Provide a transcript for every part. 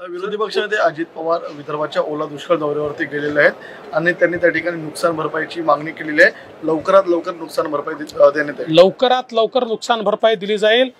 विरोधी पक्षनेते अजित पवार विदर्भाच्या ओला दुष्काळ दौऱ्यावरती गेलेले आहेत आणि त्यांनी त्या ठिकाणी नुकसान भरपाईची मागणी केलेली आहे. लवकरात लवकर नुकसान भरपाई देण्यात येईल. लवकरात लवकर नुकसान भरपाई दिली जाईल.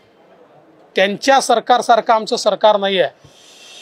त्यांच्या सरकारसारखं आमचं सरकार नाही आहे.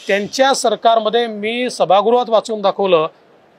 त्यांच्या सरकारमध्ये मी सभागृहात वाचून दाखवलं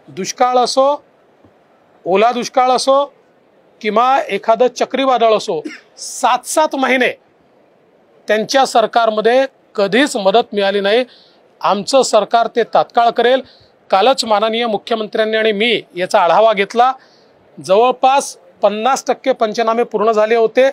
दुष्काळ असो ओला दुष्काळ असो किंवा एखादं चक्रीवादळ असो सात सात महिने त्यांच्या सरकारमध्ये कधीच मदत मिळाली नाही. आमचं सरकार ते तात्काळ करेल. कालच माननीय मुख्यमंत्र्यांनी आणि मी याचा आढावा घेतला. जवळपास पन्नास टक्के पंचनामे पूर्ण झाले होते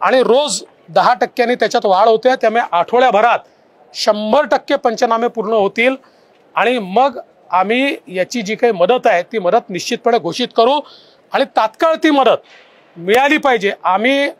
आणि रोज दहा टक्क्यांनी त्याच्यात वाढ होते. त्यामुळे आठवड्याभरात शंभर टक्के पंचनामे पूर्ण होतील. आणि मग आम्ही याची जी काही मदत आहे ती मदत निश्चितपणे घोषित करू. आणि तात्काळ ती मदत मिळाली पाहिजे. आम्ही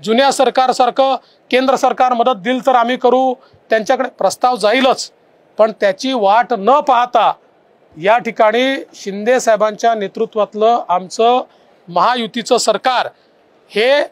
जुन्या सरकारसारखं केंद्र सरकार मदत दिल तर आम्ही करू. त्यांच्याकडे प्रस्ताव जाईलच. पण त्याची वाट न पाहता या ठिकाणी शिंदे साहेबांच्या नेतृत्वातलं आमचं महायुतीचं सरकार हे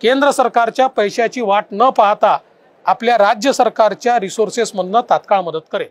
केंद्र सरकारच्या पैशाची वाट न पाहता आपल्या राज्य सरकारच्या रिसोर्सेसमधनं तात्काळ मदत करेल.